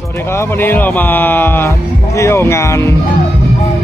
สวัสดีครับ วันนี้เรามาเที่ยวงาน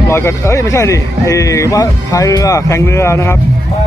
ลอยกระเอ้ยไม่ใช่ดิไอ้ว่าพายเรือแข่งเรือนะครับ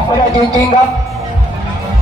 ไม่ได้จริงๆครับ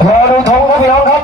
เรอดูธงครับพี่น้องครับ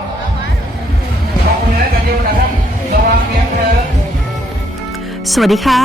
สวัสดีค่ะ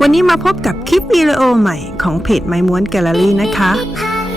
วันนี้มาพบกับคลิปวีดีโอใหม่ของเพจไม้ม้วนแกลเลอรี่นะคะ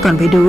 ก่อนไปดู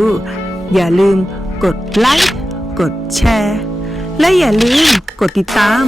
อย่าลืมกดไลค์ กดแชร์ และอย่าลืมกดติดตาม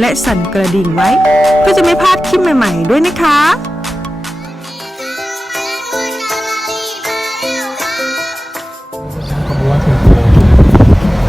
และสั่นกระดิ่งไว้ เพื่อจะไม่พลาดคลิปใหม่ๆด้วยนะคะ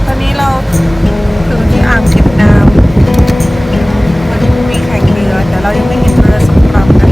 ตอนนี้เราถึงที่อ่างเก็บน้ำวันมีแข่งเรือแต่เรายังไม่เห็นเรือสำรับกัน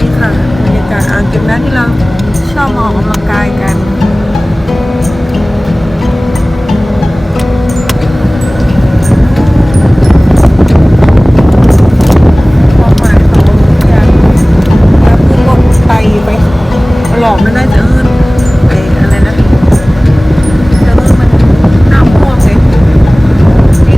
นี่ค่ะบรรยากาศอ่างเก็บน้ำที่เราชอบออกกำลังกายกัน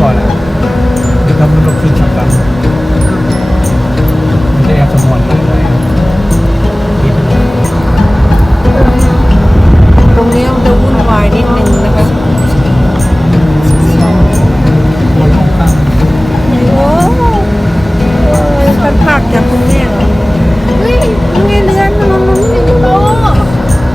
ก่อนแล้วจะทำมันลงขึ้นชั้นต่ำ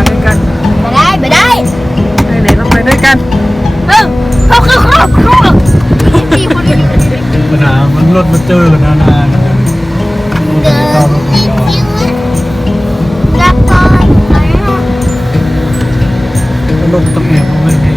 าด้วยกันไปได้ไปได้ไปไหนต้องไปด้วยกันเออเขครอครอบครัวมีคนอยู่ปัญหามันรถมันเจอกันนานๆนะรถต้องแอบไม่เห้น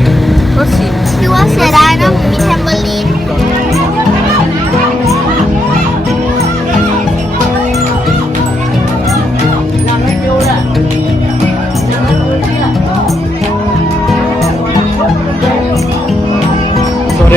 รถสีคือว่าเสียดายนะมีแทมเบอรี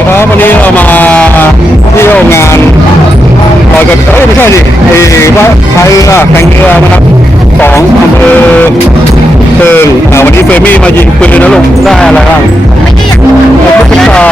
ครับวันนี้เรามาเที่ยวงานลอยกระเอ้ยไม่ใช่ดิไอ้ว่าพายเรือแข่งเรือนะครับของอำเภอเทิงอ่าวันนี้เฟรมี่มายิงปืนนะลูกได้อะไรบ้างไม่ได้อยากเป็นอ่า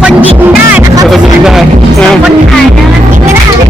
คนยิงได้นะครับเป็นคนยิงได้นะคนถ่ายนะยิงไม่ได้คน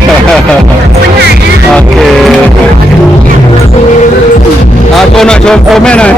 ถ่ายนะโอเคอ่าโชว์หน่อยโชว์โชว์แม่หน่อย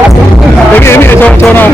เดี๋ยวพี่เอ็มพี่โชว์โชว์หน่อย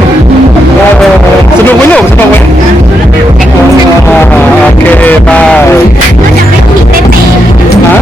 เออสนุกไหมลูกสนุกไหมอ่า โอเคบายก็จะไม่ผิดไม่เป็นฮะ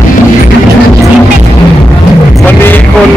วันนี้คน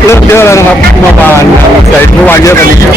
เริ่มเยอะแล้วนะครับเมื่อวานนะครับแต่เมื่อวานเยอะกว่านี้ครับ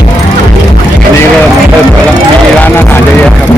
วันนี้เริ่มเริ่มแล้วมีร้านอาหารเยอะแยะครับ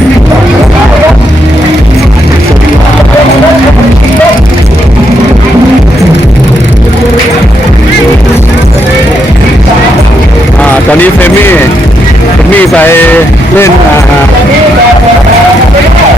อ่าตอนนี้เฟมี่ เฟมี่ไปเล่นอ่า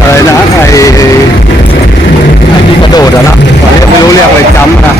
อะไรนะไอที่กระโดดอะนะตอนนี้ไม่รู้เรียกอะไรจำนะ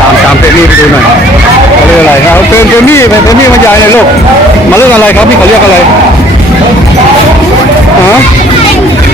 ตามตามเฟมี่ไปดูหน่อยเขาเรียกอะไรครับเป็นเฟมี่เป็นเฟมี่มายายเลยลูกมาเรื่องอะไรครับนี่เขาเรียกอะไรฮะ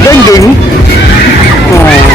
เล่นดึงอ่า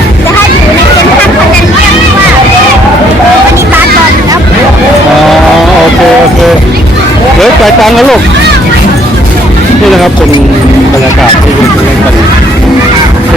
ฟังนะลูกนี่นะครับเป็นบรรยากาศที่เด็กเล่นกัน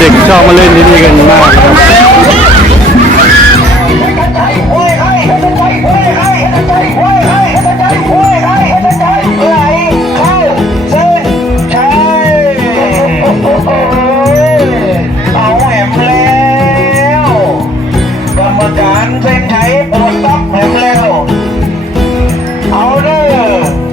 เด็กๆชอบมาเล่นที่นี่กันมากนะครับ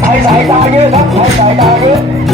ใครสายตาเยอะครับใครสายตาเยอะ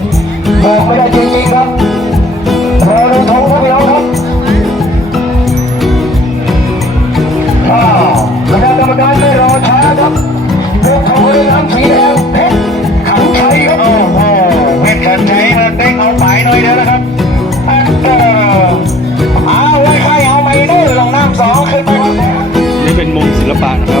เป็น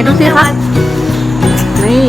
นดูสิคะนี่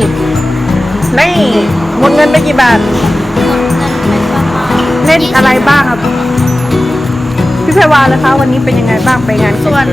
นี่หมดเงินไปกี่บาทหมดเงินไปประมาณเล่นอะไรบ้างครับ พี่เพรวาเลยคะ วันนี้เป็นยังไงบ้างไปงานส่วน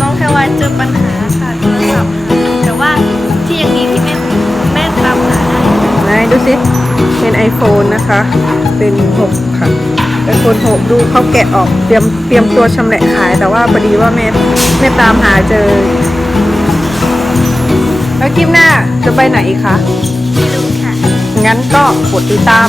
น้องแพรวาเจอปัญหาค่ะโทรศัพท์แต่ว่าที่ยังดีที่แม่แม่ตามหาได้ไหนดูสิเป็น iPhone นะคะ เป็น 6 ค่ะ iPhone 6 ดูเขาแกะออกเตรียมเตรียมตัวชำแหละขาย แต่ว่าพอดีว่าแม่แม่ตามหาเจอแล้ว คลิปหน้าจะไปไหนอีกคะ ไม่รู้ค่ะงั้นก็กดติดตาม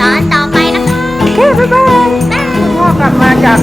ตอนต่อไปนะคะโอเค บ๊ายบายคุณพ่อกลับมาจาก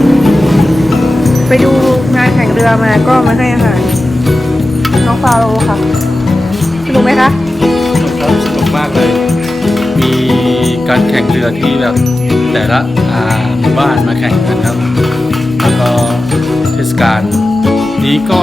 ไปดูงานแข่งเรือมาก็มาให้อาหารน้องฟาโรค่ะสนุกไหมคะครับสนุกมากเลย มีการแข่งเรือที่แบบแต่ละอ่าหมู่บ้านมาแข่งกันครับ แล้วก็เทศกาลนี้ก็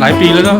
หลายปีแล้วก็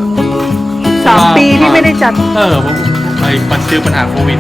สามปีที่ไม่ได้จัด เออผมไปปัดเจอปัญหาโควิด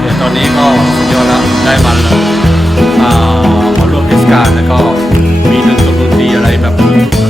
เดี๋ยวตอนนี้ก็สุดยอดแล้วได้มาแล้วอ่ามาร่วมเทศกาลแล้วก็มีดนตรีอะไรแบบ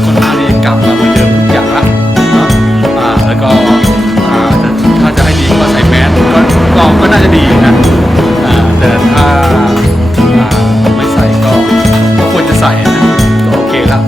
ค่อนข้างที่กลับมาเหมือนเดิมทุกอย่างละเนอะอ่าแล้วก็อ่าถ้าจะให้ดีก็ใส่แมสก็ก็ก็น่าจะดีนะอ่าแต่ถ้าอ่าไม่ใส่ก็ก็ควรจะใส่นะก็โอเคล้ว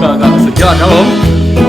ก็ก็สุดยอดครับผม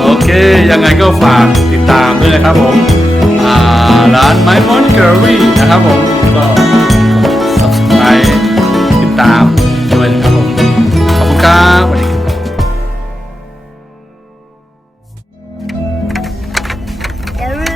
อเค ยังไงก็ฝากติดตามด้วยนะครับผมร้านไม้มอนเกอรี่นะครับผมก็กด subscribe ติดตามด้วยนะครับผมขอบคุณครับสวัสดีครั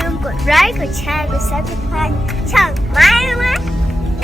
บกดไลค์กดแชร์กด subscribe ช่องไม้มา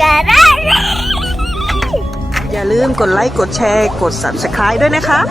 กระไรอย่าลืมกดไลค์กดแชร์กด subscribe ด้วยนะคะ